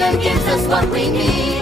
And gives us what we need.